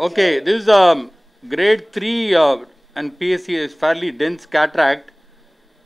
Okay, this is um, grade 3 uh, and PSC is fairly dense cataract.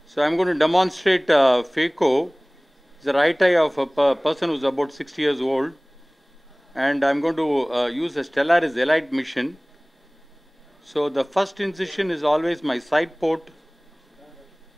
So I'm going to demonstrate uh. It's the right eye of a person who's about 60 years old. And I'm going to uh, use a Stellaris Elite mission. So the first incision is always my side port.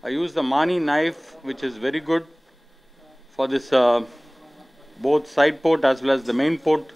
I use the Mani knife, which is very good for this uh, both side port as well as the main port.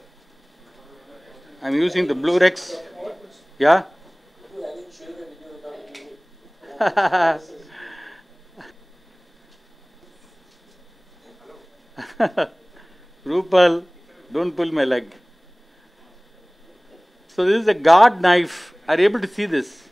I'm using the Blue Rex. Yeah? Rupal, don't pull my leg. So this is a guard knife. Are you able to see this?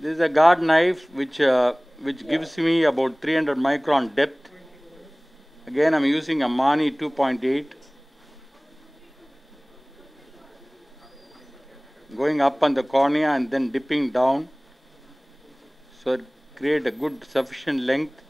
This is a guard knife which uh, which gives me about 300 micron depth. Again, I'm using a Mani 2.8. Going up on the cornea and then dipping down. So create a good sufficient length.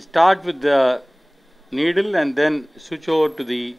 start with the needle and then switch over to the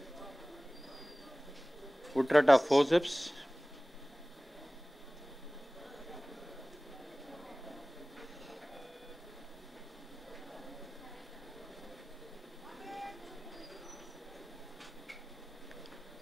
Utrata forceps.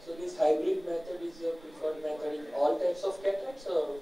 So this hybrid method is your preferred method in all types of cataracts or?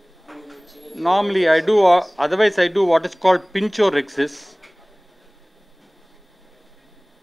Normally I do, uh, otherwise I do what is called pinchorexis.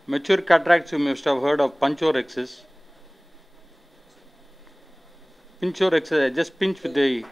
Mature cataracts you must have heard of punchorexis. Pinchorexis, I just pinch with the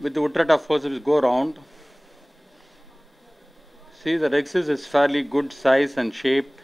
with the Utrata forceps go around. See the rhexis is fairly good size and shape.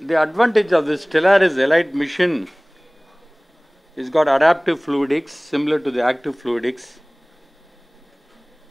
The advantage of this Stellaris Elite mission is got adaptive fluidics similar to the active fluidics.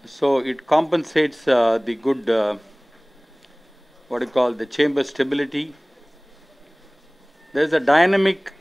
So it compensates uh, the good, uh, what you call the chamber stability. There is a dynamic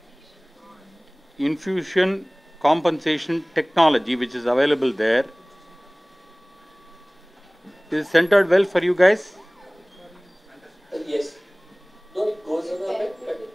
infusion compensation technology which is available there. Centered well for you guys? Uh, yes. No, it goes in a bit, but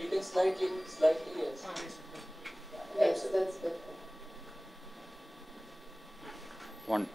you can slightly, slightly, yes. Yes, that's good. One.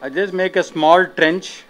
I just make a small trench.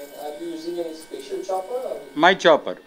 And are you using any special chopper or? My chopper,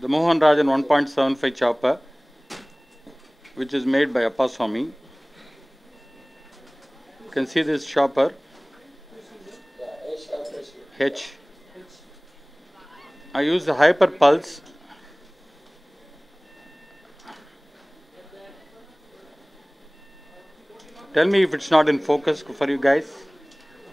the Mohan Rajan 1.75 chopper, which is made by Appasamy. You can see this chopper, Yeah, H sharp ratio. H. I use the hyper pulse. Tell me if it's not in focus for you guys.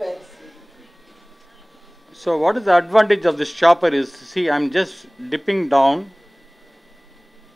Well. So what is the advantage of this chopper is, see I am just dipping down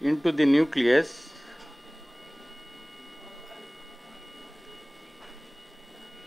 into the nucleus.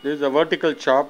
This is a vertical chop.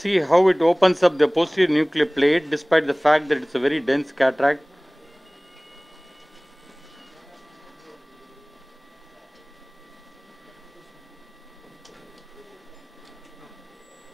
See how it opens up the posterior nuclear plate despite the fact that it's a very dense cataract.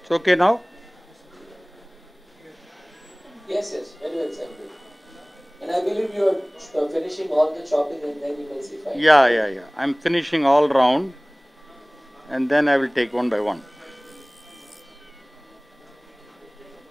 It's okay now? Yes, yes, very well said. And I believe you are uh, finishing all the chopping and then emulsifying. Yeah, yeah, yeah. I'm finishing all round and then I will take one by one.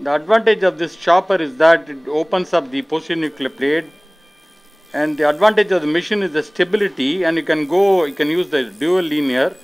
The advantage of this chopper is that it opens up the posterior nuclear plate and the advantage of the machine is the stability and you can go, you can use the dual linear.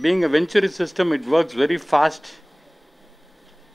Being a Venturi system, it works very fast.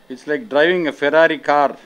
It's like driving a Ferrari car.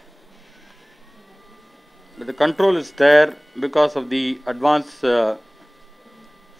but the control is there because of the advanced uh,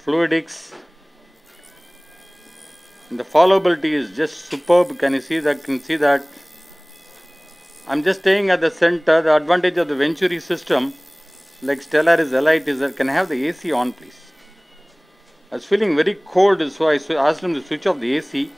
fluidics. And the followability is just superb. Can you see that? Can see that? I'm just staying at the center. The advantage of the Venturi system, like Stellaris Elite, is that can I have the AC on, please. I was feeling very cold, so I asked him to switch off the AC.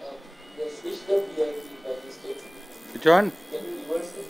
Uh, you switched the VIP by mistake. Which one? Can you reverse it?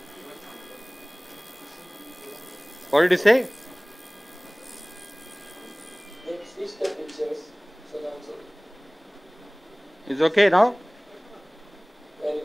What did you say? Is okay now? You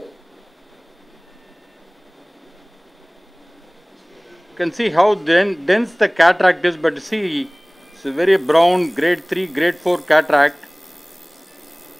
can see how den- dense the cataract is, but see, it's a very brown grade 3, grade 4 cataract,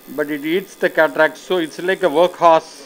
but it eats the cataract, so it's like a workhorse.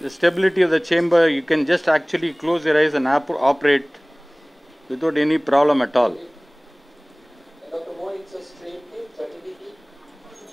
The stability of the chamber, you can just actually close your eyes and op- operate without any problem at all. And Dr. Moore, it's a straight tip, 30 degree.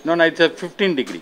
No, no, it's a 15 degree.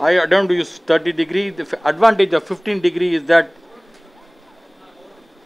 I don't use 30 degree. The advantage of 15 degree is that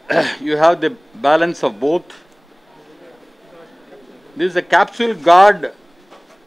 you have the balance of both. This is a capsule guard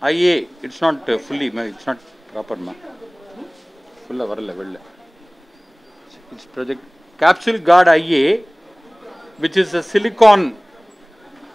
IA. It's not uh, fully, it's not proper. Ma. Full வரல வெளில. It's project capsule guard IA, which is a silicon,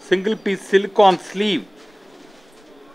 single piece silicon sleeve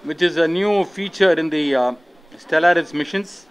which is a new feature in the uh, Stellaris missions.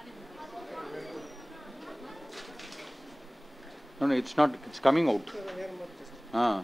No, no, it's not, it's coming out. Ah.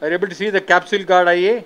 Are you able to see the capsule guard IA?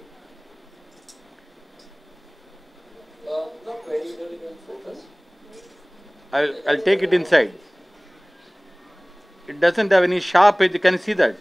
I'll, I'll take it inside. It doesn't have any sharp edge, can you see that?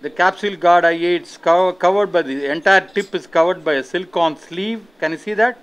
The capsule guard IA, it's co- covered by the entire tip is covered by a silicon sleeve. Can you see that?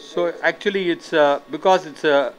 So actually, it's uh, because it's a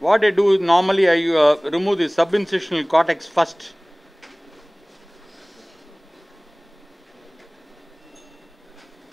what I do normally I uh, remove the subincisional cortex first.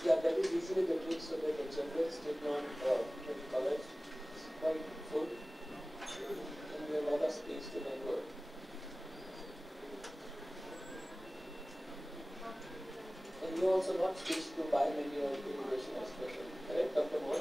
Yeah, that is usually the trick so that the chambers did not uh, get collapsed. It's quite full. And we have a lot of space to maneuver. And you also not switched to bimanual integration expression, correct, Dr. Moore?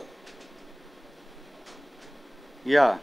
Yeah.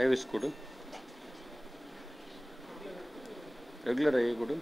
Regular could good. I could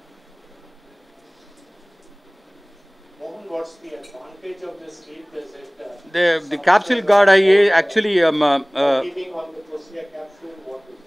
The, the capsule guard IA uh, actually um, uh, uh,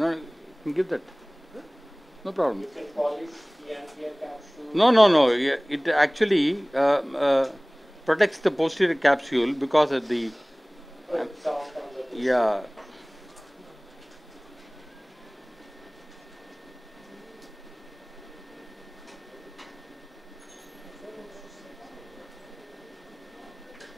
no, give that. No problem. No no no it actually uh, uh, protects the posterior capsule because of the yeah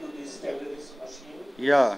to the Stellaris machine? Yeah.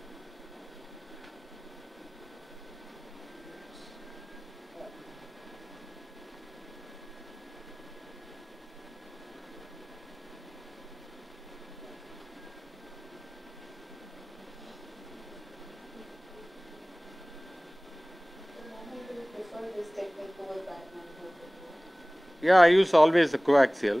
Yeah, I use always the coaxial.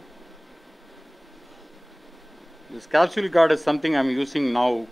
This capsule guard is something I'm using now,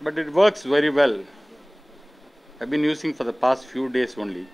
but it works very well. I've been using for the past few days only.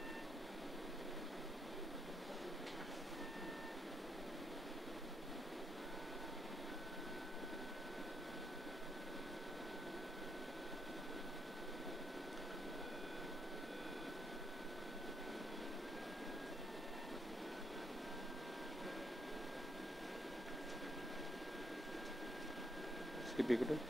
difficult.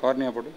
cornea podu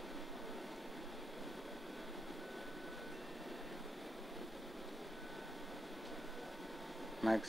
max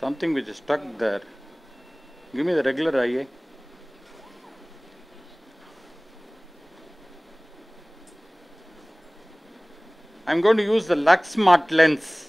something which is stuck there. Give me the regular IA. I'm going to use the LuxSmart lens.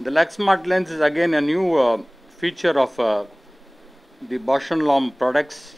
The LuxSmart lens is again a new uh, feature of uh, the Bausch and Lomb products.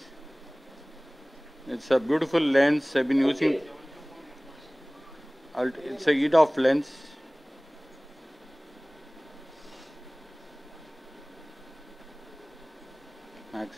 It's a beautiful lens. I've been using. It's a EDOF lens. Max.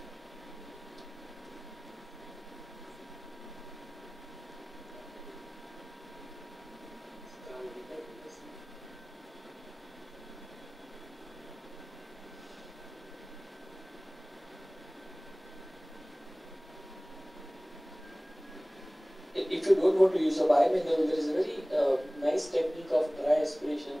If you don't want to use a bimanual, there is a very uh, nice technique of dry aspiration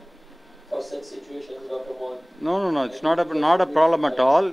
for such situations, Dr. Mohan. No, no, no, it's not a, not a problem at all.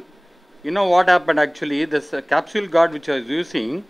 You know what happened actually, this uh, capsule guard which I was using,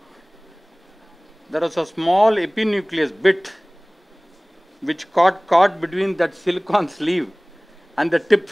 there was a small epinucleus bit which caught, caught between that silicon sleeve and the tip.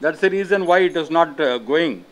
That's the reason why it was not uh, going.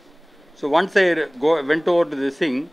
So once I go, went over to this thing,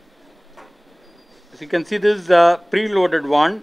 as you can see this is the preloaded one.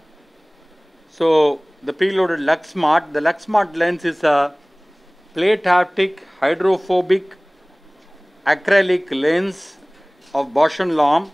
So the preloaded LuxSmart, the LuxSmart lens is a plate haptic hydrophobic acrylic lens of Bausch and Lomb.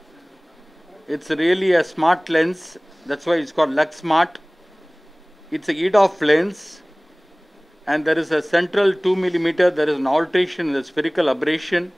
It's really a smart lens. That's why it's called Lux Smart. It's a EDOF lens and there is a central 2 millimeter. There is an alteration in the spherical aberration.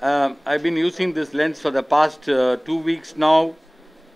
Um, I've been using this lens for the past uh, two weeks now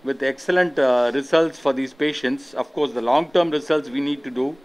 with excellent uh, results for these patients. Of course, the long-term results we need to do.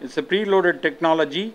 It's a preloaded technology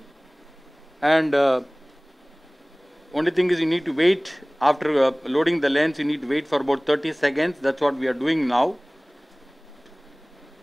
and uh, only thing is you need to wait after uh, loading the lens, you need to wait for about 30 seconds. That's what we are doing now.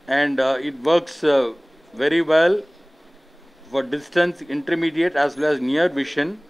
And uh, it works uh, very well for distance, intermediate as well as near vision.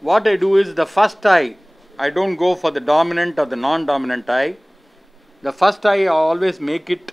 What I do is the first eye, I don't go for the dominant or the non-dominant eye. The first eye I always make it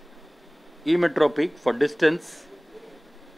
emmetropic for distance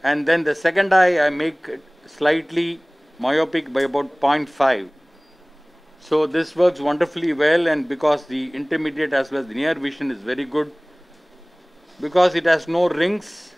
and then the second eye I make it slightly myopic by about 0.5. So this works wonderfully well and because the intermediate as well as the near vision is very good. Because it has no rings,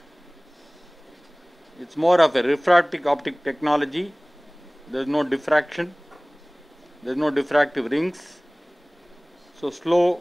it's more of a refractive optic technology. There's no diffraction, there's no diffractive rings. So slow,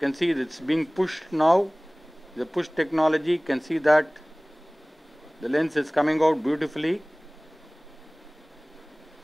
can see it's being pushed now. The push technology, can see that the lens is coming out beautifully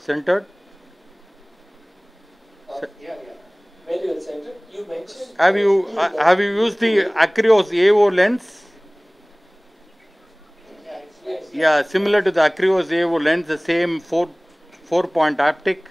centered. Uh, yeah, yeah. Very well centered. You mentioned. Have you uh, have you used the Akreos AO lens? Yes. Yeah, similar to the Akreos AO lens, the same four four point optic.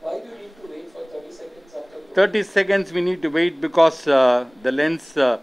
Why do you need to wait for 30 seconds after? 30 seconds we need to wait because uh, the lens uh,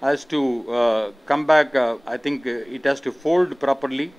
has to uh, come back. Uh, I think uh, it has to fold properly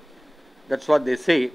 that's what they say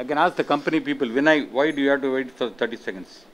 I can ask the company people, Vinay, why do you have to wait for 30 seconds?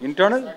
Internal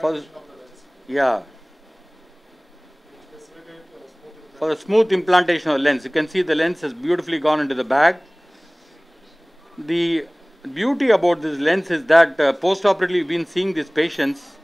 for Yeah. For a smooth implantation of lens. You can see the lens has beautifully gone into the bag. The beauty about this lens is that uh, post-operatively we've been seeing these patients.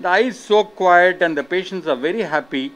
The eye is so quiet and the patients are very happy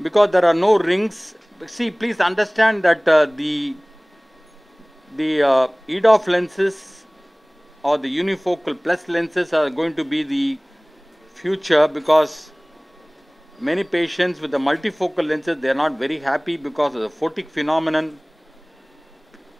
because there are no rings. See, please understand that uh, the the uh, EDOF lenses or the unifocal plus lenses are going to be the future because many patients with the multifocal lenses they are not very happy because of the photic phenomenon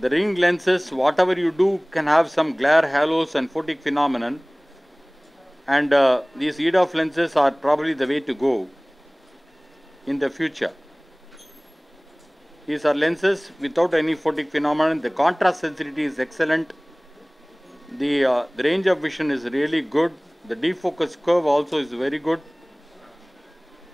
the ring lenses whatever you do can have some glare halos and photic phenomenon. And uh, these EDOF lenses are probably the way to go in the future. These are lenses without any photic phenomenon. The contrast sensitivity is excellent. The, uh, the range of vision is really good. The defocus curve also is very good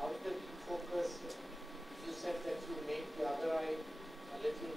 How is the focus? You said that you made the other eye a little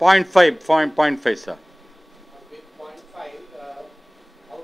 0.5 point, 0.5 sir uh, with point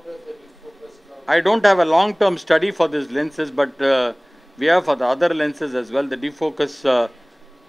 does the defocus? I don't have a long-term study for these lenses, but uh, we have for the other lenses as well. The defocus, uh,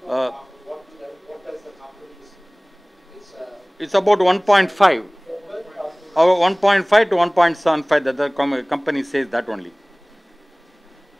uh, What, the- what the uh, it's about 1.5, or 1.5 to 1.75. The other com- company says that only.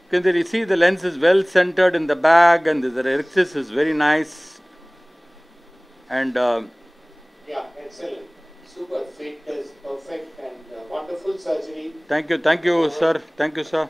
Can you see the lens is well centered in the bag, and the rhexis is very nice. And uh, yeah, excellent, super fit, is perfect and uh, wonderful surgery. thank you, thank you, sir. Thank you, sir.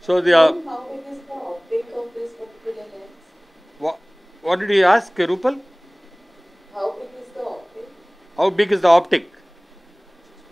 So the uh, How big is the optic of this particular lens? wha- what did you ask, Rupal? How big is the optic? How big is the optic?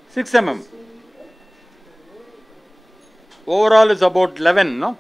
6 mm. Overall is about 11, no?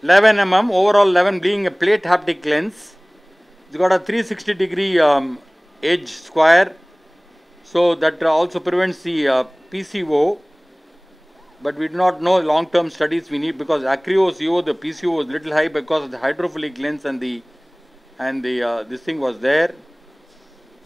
Overall 11 mm. 11 overall 11 being a plate haptic lens. It's got a 360 degree um, edge square. So that also prevents the uh, PCO. But we do not know long term studies we need because Akreos AO, the PCO was little high because of the hydrophilic lens and the and the uh, this thing was there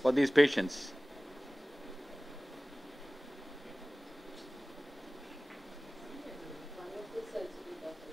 for these patients. Wonderful surgery, Dr.